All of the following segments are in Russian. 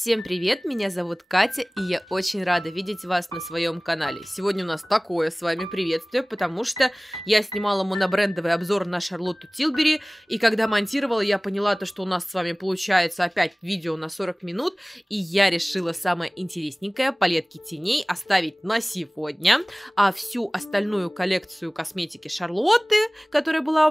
Всем привет, меня зовут Катя, и я очень рада видеть вас на своем канале. Сегодня у нас такое с вами приветствие, потому что я снимала монобрендовый обзор на Шарлотту Тилбери, и когда монтировала, я поняла то, что у нас с вами получается опять видео на 40 минут, и я решила самое интересненькое, палетки теней, оставить на сегодня, а всю остальную коллекцию косметики Шарлотты, которая была у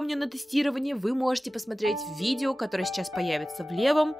меня на тестировании, вы можете посмотреть в видео, которое сейчас появится в левом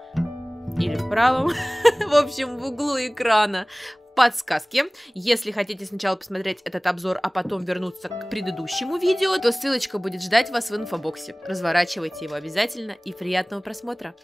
или в правом, в общем, в углу экрана подсказки. Если хотите сначала посмотреть этот обзор, а потом вернуться к предыдущему видео, то ссылочка будет ждать вас в инфобоксе. Разворачивайте его обязательно и приятного просмотра.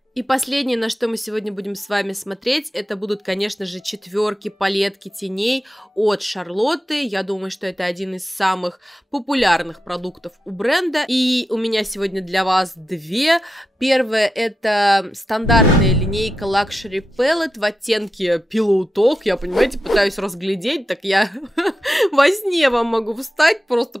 И последнее, на что мы сегодня будем с вами смотреть, это будут, конечно же, четверки палетки теней от Шарлотты. Я думаю, что это один из самых популярных продуктов у бренда. И у меня сегодня для вас две. Первая это стандартная линейка Luxury Palette в оттенке Pillow Talk. Я, понимаете, пытаюсь разглядеть, так я во сне вам могу встать просто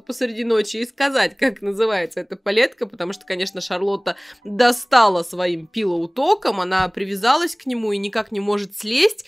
посреди ночи и сказать, как называется эта палетка, потому что, конечно, Шарлотта достала своим Pillow током, она привязалась к нему и никак не может слезть.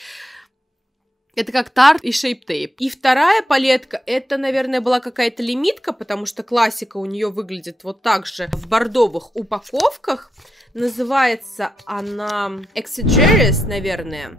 Это как тарт и шейп-тейп. И вторая палетка, это, наверное, была какая-то лимитка, потому что классика у нее выглядит вот так же в бордовых упаковках. Называется она Exegeris, наверное.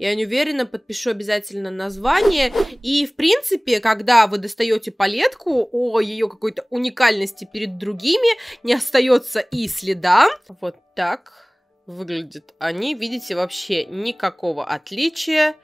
Я не уверена, подпишу обязательно название. И, в принципе, когда вы достаете палетку о ее какой-то уникальности перед другими, не остается и следа. Вот так выглядят они. Видите, вообще никакого отличия.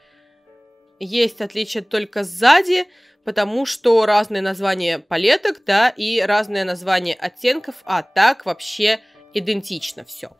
Есть отличие только сзади, потому что разные названия палеток, да, и разное название оттенков, а так вообще идентично все.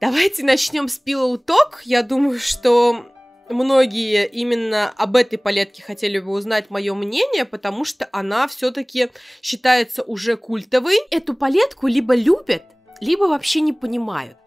Давайте начнем с Pillow Talk. Я думаю, что многие именно об этой палетке хотели бы узнать мое мнение, потому что она все-таки считается уже культовой. Эту палетку либо любят, либо вообще не понимают.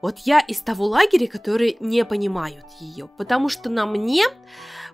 Вот я из того лагеря, которые не понимают ее, потому что на мне,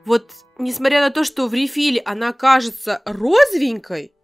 вот, несмотря на то, что в рефиле она кажется розовенькой,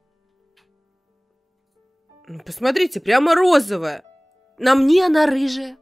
ну, посмотрите, прямо розовая, на мне она рыжая.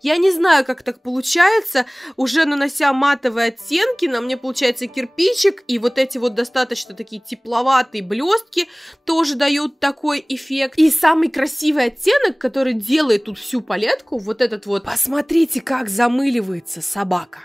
Я не знаю, как так получается, уже нанося матовые оттенки, на мне получается кирпичик, и вот эти вот достаточно такие тепловатые блестки тоже дают такой эффект. И самый красивый оттенок, который делает тут всю палетку, вот этот вот, посмотрите, как замыливается собака.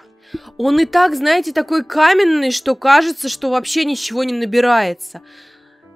Он и так, знаете, такой каменный, что кажется, что вообще ничего не набирается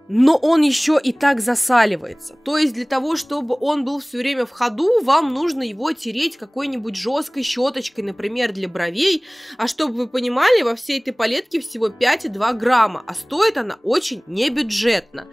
но он еще и так засаливается. То есть для того, чтобы он был все время в ходу, вам нужно его тереть какой-нибудь жесткой щеточкой, например, для бровей. А чтобы вы понимали, во всей этой палетке всего 5,2 грамма, а стоит она очень небюджетно.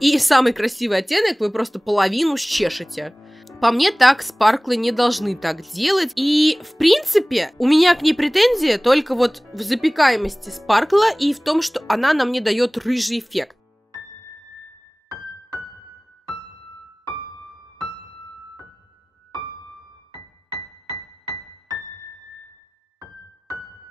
И самый красивый оттенок вы просто половину счешете. По мне так спарклы не должны так делать. И, в принципе, у меня к ней претензия только вот в запекаемости спаркла и в том, что она нам не дает рыжий эффект.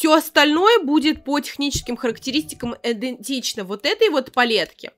Все остальное будет по техническим характеристикам идентично вот этой вот палетке.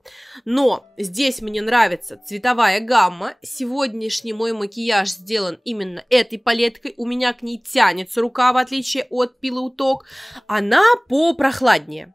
Но здесь мне нравится цветовая гамма. Сегодняшний мой макияж сделан именно этой палеткой. У меня к ней тянется рука, в отличие от Talk. Она попрохладнее.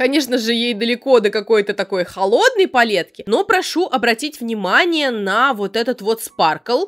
Конечно же, ей далеко до какой-то такой холодной палетки, но прошу обратить внимание на вот этот вот спаркл.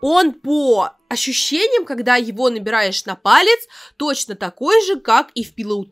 Он по ощущениям, когда его набираешь на палец, точно такой же, как и в Pillow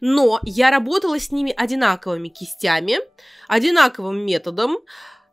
но я работала с ними одинаковыми кистями, одинаковым методом,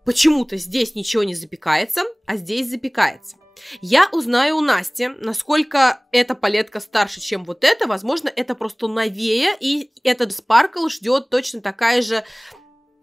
почему-то здесь ничего не запекается, а здесь запекается. Я узнаю у Насти, насколько эта палетка старше, чем вот эта. Возможно, это просто новее, и этот спаркл ждет точно такая же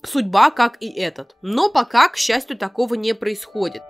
судьба, как и этот. Но пока, к счастью, такого не происходит.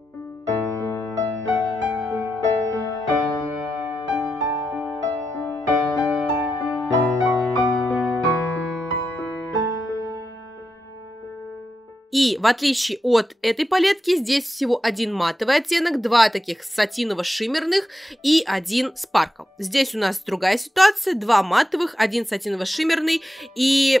В отличие от этой палетки, здесь всего один матовый оттенок, два таких сатиново-шиммерных и один спаркл. Здесь у нас другая ситуация, два матовых, один сатиново-шиммерный и...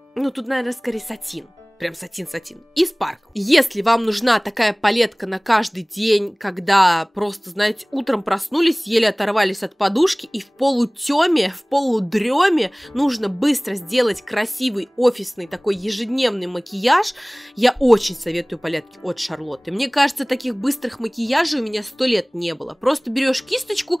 Ну, тут, наверное, скорее сатин. Прям сатин-сатин. И спаркл. Если вам нужна такая палетка на каждый день, когда просто, знаете, утром проснулись, еле оторвались от подушки, и в полутеме, в полудреме нужно быстро сделать красивый офисный такой ежедневный макияж, я очень советую палетки от Шарлотты. Мне кажется, таких быстрых макияжей у меня сто лет не было. Просто берешь кисточку,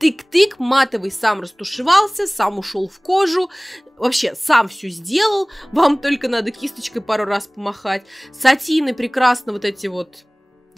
тык-тык, матовый сам растушевался, сам ушел в кожу, вообще сам все сделал, вам только надо кисточкой пару раз помахать. Сатины прекрасно вот эти вот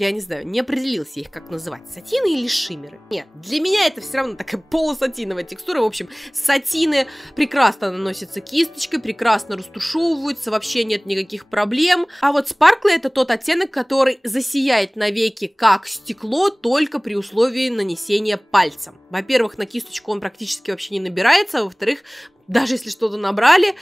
я не знаю, не определился их как называть, сатины или шиммеры. Нет, для меня это все равно такая полусатиновая текстура. В общем, сатины прекрасно наносятся кисточкой, прекрасно растушевываются, вообще нет никаких проблем. А вот спарклы это тот оттенок, который засияет навеки как стекло, только при условии нанесения пальцем. Во-первых, на кисточку он практически вообще не набирается, а во-вторых, даже если что-то набрали,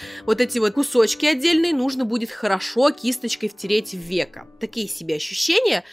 вот эти вот кусочки отдельные нужно будет хорошо кисточкой втереть в века. Такие себе ощущения.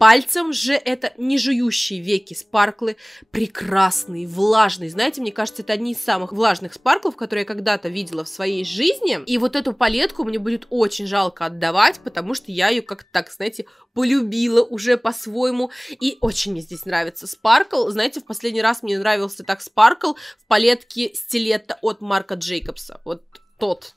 Пальцем же это не жующие веки спарклы, прекрасные, влажные. Знаете, мне кажется, это одни из самых влажных спарклов, которые я когда-то видела в своей жизни. И вот эту палетку мне будет очень жалко отдавать, потому что я ее как-то так, знаете, полюбила уже по-своему. И очень мне здесь нравится спаркл. Знаете, в последний раз мне нравился так спаркл в палетке стилета от Марка Джейкобса. Вот тот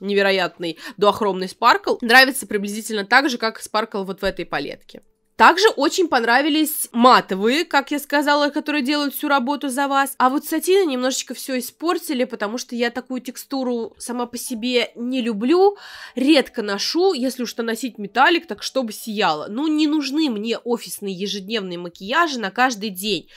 невероятный дуохромный спаркл нравится приблизительно так же, как спаркл вот в этой палетке. Также очень понравились матовые, как я сказала, которые делают всю работу за вас. А вот сатины немножечко все испортили, потому что я такую текстуру сама по себе не люблю, редко ношу, если уж наносить металлик, так чтобы сияло. Ну, не нужны мне офисные ежедневные макияжи на каждый день.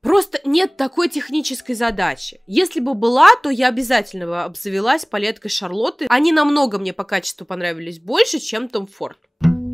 Просто нет такой технической задачи. Если бы была, то я обязательно бы обзавелась палеткой Шарлотты. Они намного мне по качеству понравились больше, чем Том Форд.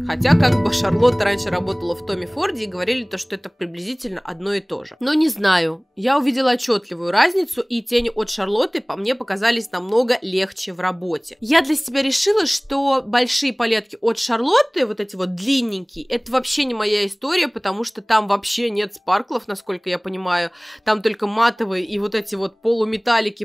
Хотя, как бы, Шарлотта раньше работала в Томе Форде и говорили то, что это приблизительно одно и то же. Но не знаю. Я увидела отчетливую разницу, и тени от Шарлотты по мне показались намного легче в работе. Я для себя решила, что большие палетки от Шарлотты, вот эти вот длинненькие, это вообще не моя история, потому что там вообще нет спарклов, насколько я понимаю. Там только матовые и вот эти вот полуметаллики,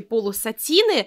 полусатины.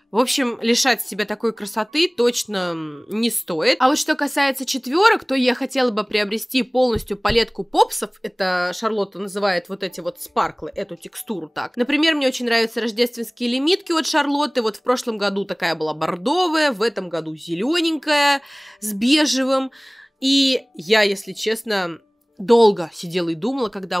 В общем, лишать себя такой красоты точно не стоит. А вот что касается четверок, то я хотела бы приобрести полностью палетку попсов. Это Шарлотта называет вот эти вот спарклы, эту текстуру так. Например, мне очень нравятся рождественские лимитки от Шарлотты. Вот в прошлом году такая была бордовая, в этом году зелененькая, с бежевым. И я, если честно, долго сидела и думала, когда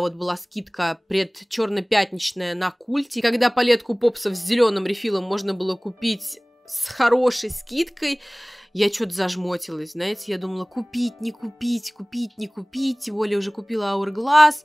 вот была скидка пред черно-пятничная на культе, когда палетку попсов с зеленым рефилом можно было купить с хорошей скидкой, я что-то зажмотилась, знаете, я думала, купить, не купить, купить, не купить, тем более уже купила Hourglass,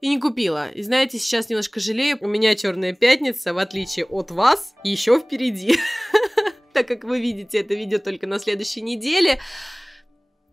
и не купила. И знаете, сейчас немножко жалею, у меня Черная Пятница, в отличие от вас, еще впереди, так как вы видите это видео только на следующей неделе,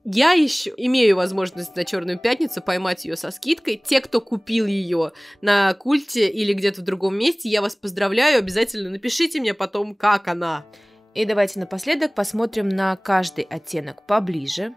я еще имею возможность на Черную пятницу поймать ее со скидкой. Те, кто купил ее на культе или где-то в другом месте, я вас поздравляю. Обязательно напишите мне потом, как она. И давайте напоследок посмотрим на каждый оттенок поближе.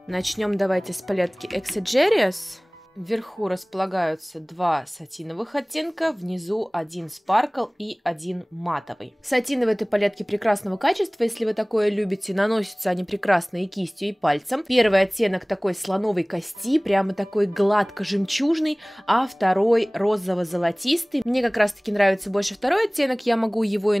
Начнем давайте с палетки Exegerius. Вверху располагаются два сатиновых оттенка, внизу один спаркл и один матовый. Сатиновые это палетки прекрасного качества, если вы такое любите, наносятся они прекрасно и кистью, и пальцем. Первый оттенок такой слоновой кости, прямо такой гладко-жемчужный, а второй розово-золотистый. Мне как раз-таки нравится больше второй оттенок, я могу его и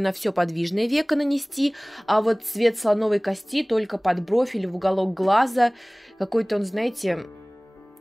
на все подвижное веко нанести, а вот цвет слоновой кости только под бровь или в уголок глаза, какой-то он, знаете,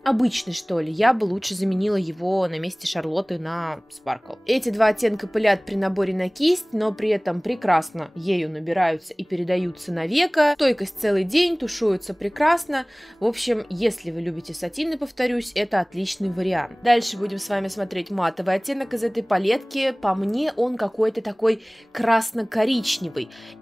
обычный, что ли. Я бы лучше заменила его на месте Шарлотты на Sparkle. Эти два оттенка пылят при наборе на кисть, но при этом прекрасно ею набираются и передаются на века. Стойкость целый день, тушуются прекрасно. В общем, если вы любите сатины, повторюсь, это отличный вариант. Дальше будем с вами смотреть матовый оттенок из этой палетки. По мне он какой-то такой красно-коричневый.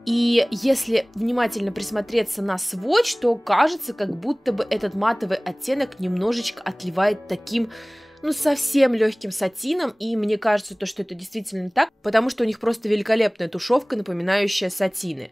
И если внимательно присмотреться на сводч, то кажется, как будто бы этот матовый оттенок немножко немножечко отливает таким ну, совсем легким сатином, и мне кажется, то, что это действительно так, потому что у них просто великолепная тушевка, напоминающая сатины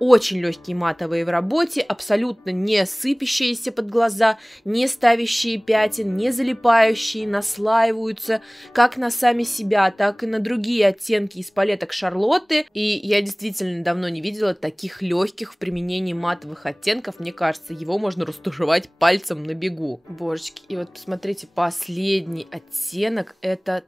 очень легкие матовые в работе, абсолютно не сыпящиеся под глаза, не ставящие пятен, не залипающие, наслаиваются как на сами себя, так и на другие оттенки из палеток Шарлотты. И я действительно давно не видела таких легких в применении матовых оттенков. Мне кажется, его можно растушевать пальцем на бегу. Божечки, и вот посмотрите, последний оттенок это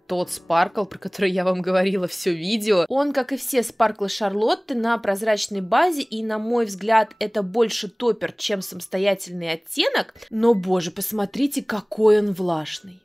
тот спаркл, про который я вам говорила все видео. Он, как и все спарклы Шарлотты, на прозрачной базе и, на мой взгляд, это больше топер, чем самостоятельный оттенок, но, боже, посмотрите, какой он влажный.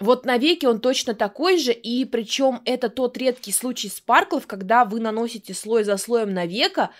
Вот на веке он точно такой же, и причем это тот редкий случай спарклов, когда вы наносите слой за слоем на века,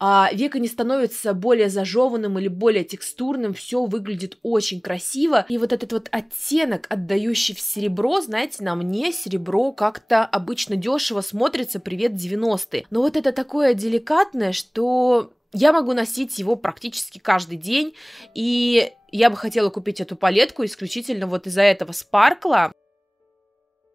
а века не становится более зажеванным или более текстурным, все выглядит очень красиво. И вот этот вот оттенок, отдающий в серебро, знаете, на мне серебро как-то обычно дешево смотрится, привет 90-е. Но вот это такое деликатное, что я могу носить его практически каждый день, и я бы хотела купить эту палетку исключительно вот из-за этого спаркла.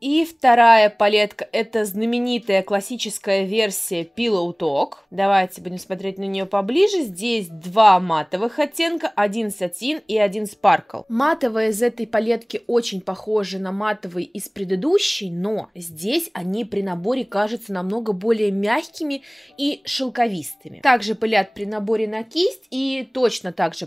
И вторая палетка это знаменитая классическая версия Pillow Talk. Давайте будем смотреть на нее поближе. Здесь два матовых оттенка, один сатин и один спаркл. Матовые из этой палетки очень похожи на матовые из предыдущей, но здесь они при наборе кажутся намного более мягкими и шелковистыми. Также пылят при наборе на кисть и точно так же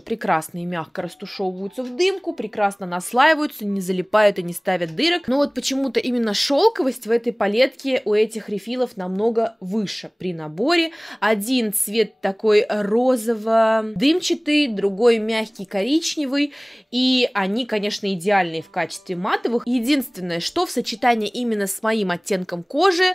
прекрасно и мягко растушевываются в дымку, прекрасно наслаиваются, не залипают и не ставят дырок. Но вот почему-то именно шелковость в этой палетке у этих рефилов намного выше при наборе. Один цвет такой розово-дымчатый, другой мягкий коричневый, и они, конечно, идеальные в качестве матовых. Единственное, что в сочетании именно с моим оттенком кожи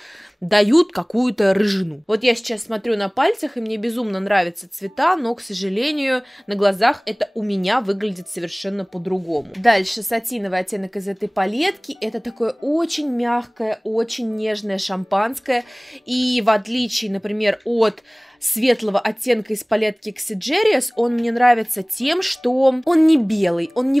дают какую-то рыжину. Вот я сейчас смотрю на пальцах, и мне безумно нравятся цвета, но, к сожалению, на глазах это у меня выглядит совершенно по-другому. Дальше сатиновый оттенок из этой палетки. Это такое очень мягкое, очень нежное шампанское. И в отличие, например, от светлого оттенка из палетки Xigerius, он мне нравится тем, что он не белый, он не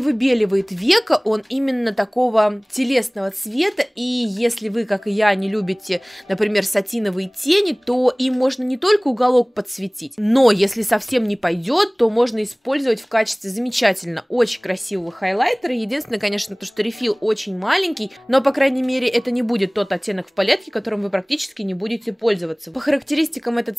выбеливает века, он именно такого телесного цвета, и если вы, как и я, не любите, например, сатиновые тени, то им можно не только уголок подсветить, но если совсем не пойдет, то можно использовать в качестве замечательно очень красивого хайлайтера. Единственное, конечно, то, что рефил очень маленький, но, по крайней мере, это не будет тот оттенок в палетке, которым вы практически не будете пользоваться. По характеристикам этот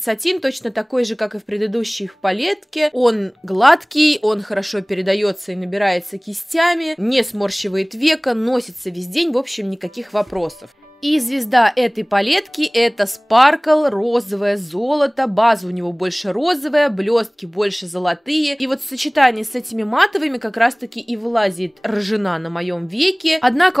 сатин точно такой же, как и в предыдущей в палетке. Он гладкий, он хорошо передается и набирается кистями, не сморщивает века, носится весь день, в общем, никаких вопросов. И звезда этой палетки это Sparkle, розовое золото, база у него больше розовая, блестки больше золотые. И вот в сочетании с этими матовыми как раз таки и вылазит ржана на моем веке. Однако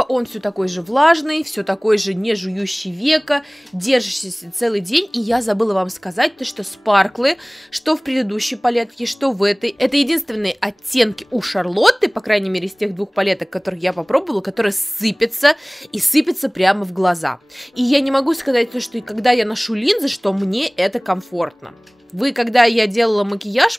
он все такой же влажный, все такой же не жующий века, держащийся целый день. И я забыла вам сказать то, что спарклы, что в предыдущей палетке, что в этой, это единственные оттенки у Шарлотты, по крайней мере из тех двух палеток, которых я попробовала, которые сыпятся и сыпятся прямо в глаз глаза. И я не могу сказать, то, что когда я ношу линзы, что мне это комфортно. Вы, когда я делала макияж,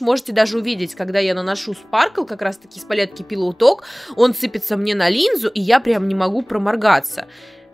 можете даже увидеть, когда я наношу спаркл, как раз таки с палетки Pillow он сыпется мне на линзу, и я прям не могу проморгаться.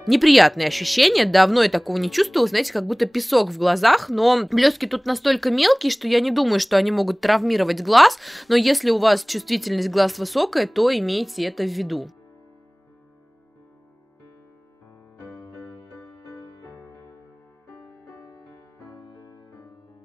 неприятные ощущения. Давно я такого не чувствовала, знаете, как будто песок в глазах, но блески тут настолько мелкие, что я не думаю, что они могут травмировать глаз, но если у вас чувствительность глаз высокая, то имейте это в виду.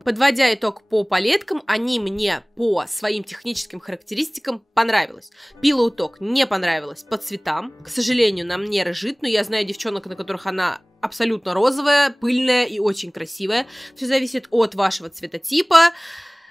Подводя итог по палеткам, они мне по своим техническим характеристикам понравились. Пилоуток не понравилась по цветам. К сожалению, на мне рыжит, но я знаю девчонок, на которых она абсолютно розовая, пыльная и очень красивая. Все зависит от вашего цветотипа.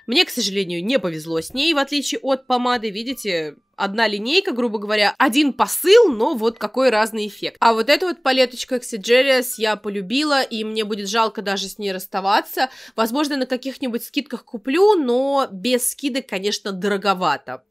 Мне, к сожалению, не повезло с ней, в отличие от помады. Видите, одна линейка, грубо говоря, один посыл, но вот какой разный эффект. А вот эту вот палеточку Exigerius я полюбила, и мне будет жалко даже с ней расставаться. Возможно, на каких-нибудь скидках куплю, но без скидок, конечно, дороговато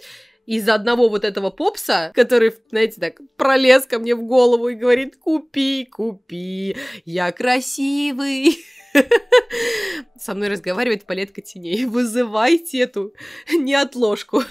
из-за одного вот этого попса, который, знаете, так пролез ко мне в голову и говорит, купи, купи, я красивый. Со мной разговаривает палетка теней. Вызывайте эту неотложку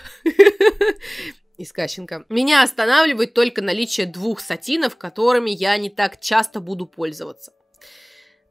из Кащенко. Меня останавливает только наличие двух сатинов, которыми я не так часто буду пользоваться.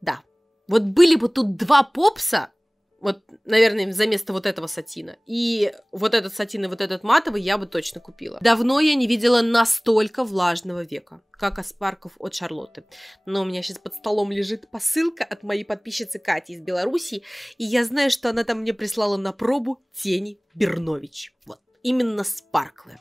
Да. Вот были бы тут два попса, вот, наверное, за место вот этого сатина. И вот этот сатин и вот этот матовый я бы точно купила. Давно я не видела настолько влажного века, как Аспарков от Шарлотты. Но у меня сейчас под столом лежит посылка от моей подписчицы Кати из Беларуси, и я знаю, что она там мне прислала на пробу тени Бернович. Вот, именно спарклы.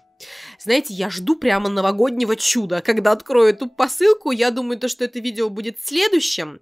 Знаете, я жду прямо новогоднего чуда. Когда открою эту посылку, я думаю, то, что это видео будет следующим.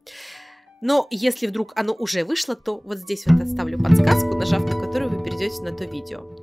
Но если вдруг оно уже вышло, то вот здесь вот оставлю подсказку, нажав на которую вы перейдете на то видео.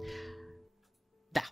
Да.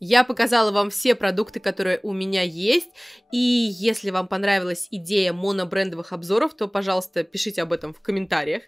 Я показала вам все продукты, которые у меня есть, и если вам понравилась идея монобрендовых обзоров, то, пожалуйста, пишите об этом в комментариях.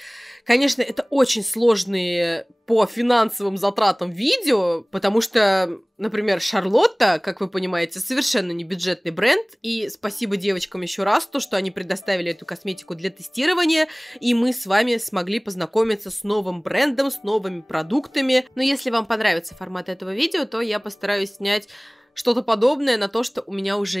Конечно, это очень сложные по финансовым затратам видео, потому что, например, Шарлотта, как вы понимаете, совершенно не бюджетный бренд, и спасибо девочкам еще раз, то, что они предоставили эту косметику для тестирования, и мы с вами смогли познакомиться с новым брендом, с новыми продуктами. Но если вам понравится формат этого видео, то я постараюсь снять что-то подобное на то, что у меня уже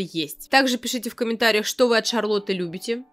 есть. Также пишите в комментариях, что вы от Шарлотты любите,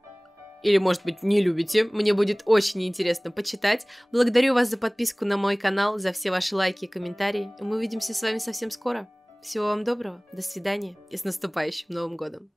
или, может быть, не любите. Мне будет очень интересно почитать. Благодарю вас за подписку на мой канал, за все ваши лайки и комментарии. Мы увидимся с вами совсем скоро. Всего вам доброго, до свидания и с наступающим Новым Годом!